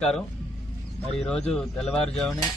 నమస్కారం. మరి ఈరోజు తెల్లవారుజామునే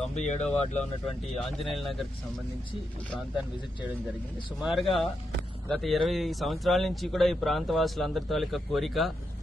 తొంభై ఏడో వార్డులో ఉన్నటువంటి ఆంజనేయుల నగర్కి సంబంధించి ఈ ప్రాంతాన్ని విజిట్ చేయడం జరిగింది. సుమారుగా గత ఇరవై సంవత్సరాల నుంచి కూడా ఈ ప్రాంత వాసులందరి తాలూకా కోరిక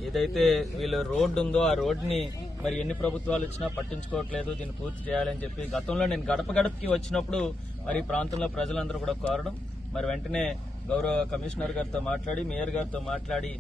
ఏదైతే వీళ్ళు రోడ్డు ఉందో ఆ రోడ్డుని మరి ఎన్ని ప్రభుత్వాలు వచ్చినా పట్టించుకోవట్లేదు దీన్ని పూర్తి చేయాలని చెప్పి గతంలో నేను గడప గడపకి వచ్చినప్పుడు మరి ఈ ప్రాంతంలో ప్రజలందరూ కూడా కోరడం. మరి వెంటనే గౌరవ కమిషనర్ గారితో మాట్లాడి మేయర్ గారితో మాట్లాడి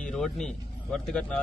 ఈ రోడ్ని త్వరితగతిన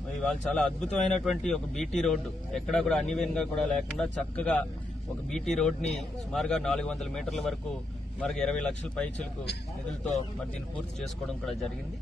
ఇవాళ వాళ్ళు చాలా అద్భుతమైనటువంటి ఒక బీటీ రోడ్డు. ఎక్కడా కూడా అన్నివేయంగా కూడా లేకుండా చక్కగా ఒక బీటీ రోడ్ని సుమారుగా నాలుగు వందల మీటర్ల వరకు మరి ఇరవై లక్షల పైచలకు నిధులతో మరి దీన్ని పూర్తి చేసుకోవడం కూడా జరిగింది.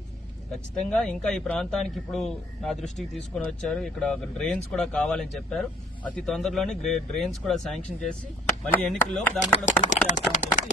ఖచ్చితంగా ఇంకా ఈ ప్రాంతానికి ఇప్పుడు నా దృష్టికి తీసుకొని వచ్చారు. ఇక్కడ ఒక డ్రైన్స్ కూడా కావాలని చెప్పారు. అతి తొందరలోనే గ్రే- డ్రైన్స్ కూడా శాంక్షన్ చేసి మళ్ళీ ఎన్నికల్లో దాన్ని కూడా పూర్తి చేస్తామని చెప్పి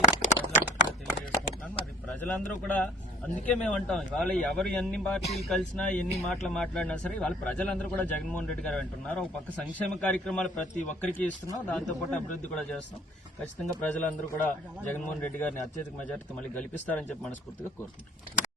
తెలియజేసుకుంటున్నాను. మరి ప్రజలందరూ కూడా అందుకే మేము అంటాం వాళ్ళు ఎవరు ఎన్ని పార్టీలు కలిసినా ఎన్ని మాటలు మాట్లాడినా సరే వాళ్ళ ప్రజలందరూ కూడా జగన్మోహన్ రెడ్డి గారు అంటున్నారు. ఒక పక్క సంక్షేమ కార్యక్రమాలు ప్రతి ఒక్కరికి ఇస్తున్నాం దాంతో పాటు అభివృద్ధి కూడా చేస్తాం ఖచ్చితంగా ప్రజలందరూ కూడా జగన్మోహన్ రెడ్డి గారిని అత్యధిక మెజార్టీతో మళ్ళీ గెలిపిస్తారని చెప్పి మనస్ఫూర్తిగా కోరుకుంటున్నాం.